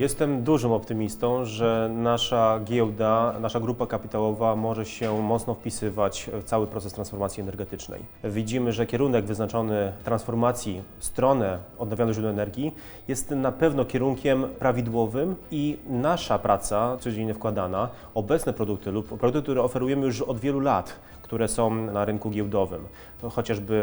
Jestem dużym optymistą, że nasza giełda, nasza grupa kapitałowa może się mocno wpisywać w cały proces transformacji energetycznej. Widzimy, że kierunek wyznaczony transformacji w stronę odnawialnych źródeł energii jest na pewno kierunkiem prawidłowym i nasza praca codziennie wkładana, obecne produkty lub produkty, które oferujemy już od wielu lat, które są na rynku giełdowym, to chociażby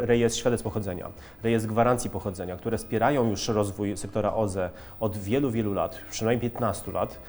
rejestr świadectw pochodzenia, rejestr gwarancji pochodzenia, które wspierają już rozwój sektora OZE od wielu, wielu lat, przynajmniej 15 lat,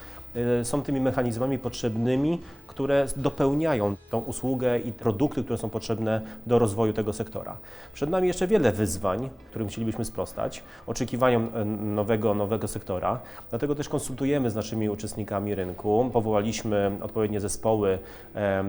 są tymi mechanizmami potrzebnymi, które dopełniają tą usługę i produkty, które są potrzebne do rozwoju tego sektora. Przed nami jeszcze wiele wyzwań, którym chcielibyśmy sprostać, oczekiwaniom e, nowego, nowego sektora. Dlatego też konsultujemy z naszymi uczestnikami rynku. Powołaliśmy odpowiednie zespoły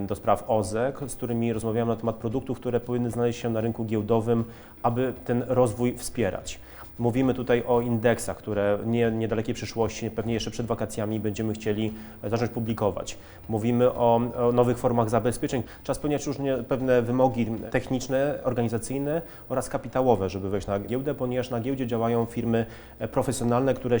do spraw OZE, z którymi rozmawiamy na temat produktów, które powinny znaleźć się na rynku giełdowym, aby ten rozwój wspierać. Mówimy tutaj o indeksach, które w nie, niedalekiej przyszłości, pewnie jeszcze przed wakacjami będziemy chcieli e, zacząć publikować. Mówimy o, o nowych formach zabezpieczeń. Trzeba spełniać różne pewne wymogi techniczne, organizacyjne oraz kapitałowe, żeby wejść na giełdę, ponieważ na giełdzie działają firmy e, profesjonalne, które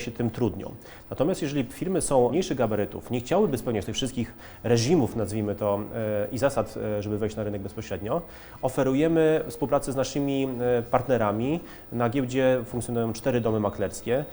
się tym trudnią. Natomiast jeżeli firmy są mniejszych gabarytów, nie chciałyby spełniać tych wszystkich reżimów, nazwijmy to, e, i zasad, żeby wejść na rynek bezpośrednio, oferujemy współpracę z naszymi partnerami. Na giełdzie funkcjonują cztery domy maklerskie.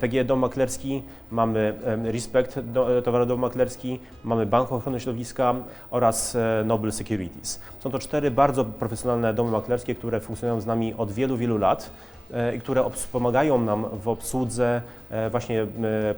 PG Dom Maklerski, mamy Respect do, e, Maklerski, mamy Bank Ochrony Środowiska oraz e, Noble Securities. Są to cztery bardzo profesjonalne domy maklerskie, które funkcjonują z nami od wielu, wielu lat e, i które pomagają nam w obsłudze właśnie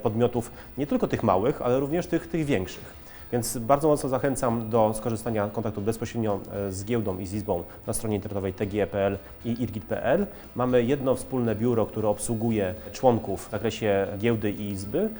podmiotów nie tylko tych małych, ale również tych, tych większych. Więc bardzo mocno zachęcam do skorzystania kontaktu bezpośrednio z giełdą i z izbą na stronie internetowej tge.pl i irgit.pl. Mamy jedno wspólne biuro, które obsługuje członków w zakresie giełdy i izby.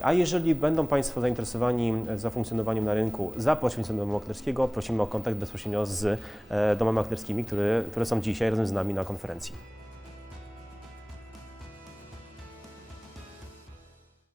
A jeżeli będą Państwo zainteresowani e, zafunkcjonowaniem na rynku za pośrednictwem domu maklerskiego, prosimy o kontakt bezpośrednio z e, domami maklerskimi, które, które są dzisiaj razem z nami na konferencji.